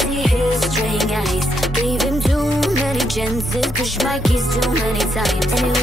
see his straying eyes. Gave him too many chances, push my keys too many times. Anyway,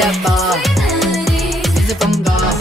that bar? Is it from God?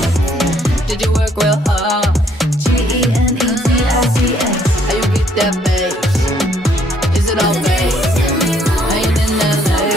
Did you work real hard? G E N E T I C S. How you get that bass? Is it all bass? Ain't in LA.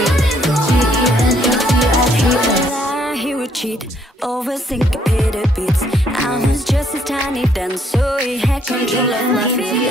He would cheat over syncopated beats. I was just his tiny dance, so he had control of my feet.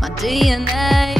My DNA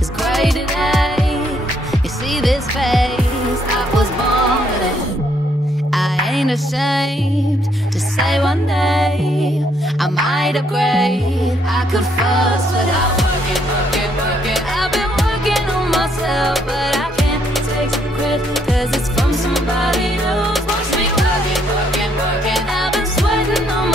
is great today. You see this face, ashamed to say one day I might upgrade. I could fuss, I'm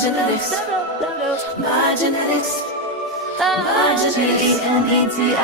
genetics. My genetics. My G-E-N-E-T-I-C-S.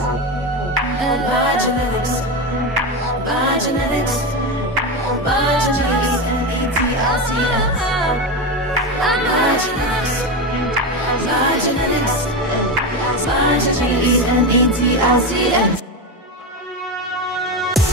My genetics. My genetics. My G-E-N-E-T-I-C-S. My genetics. My genetics. My G-E-N-E-T-I-C-S.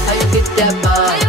How you get that?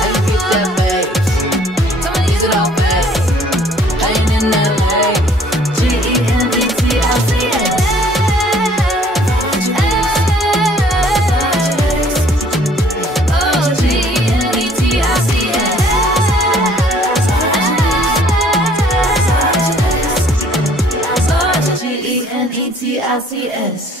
LCS.